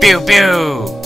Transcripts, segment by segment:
Pew pew!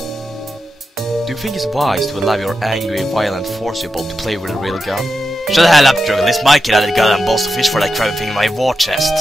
Do you think it's wise to allow your angry, violent force people to play with a real gun? Shut the hell up, Druggle. It's my kid out of the goddamn balls to fish for that crap thing in my war chest.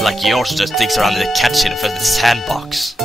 Like yours just digs around in the cat shit and fills the sandbox.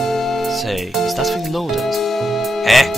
Say, is that thing loaded? Eh?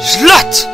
Slut!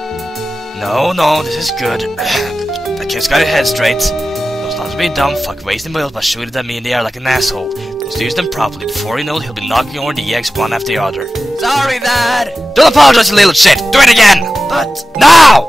No, no, this is good. that kid's got your head straight. Knows not to be dumb fuck, wasting bullets by shooting at me in the air like an asshole. Must use them properly. Before you know it, he'll be knocking over the eggs one after the other. Sorry, Dad! Don't apologize, you little shit! Do it again! But... Now!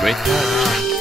Great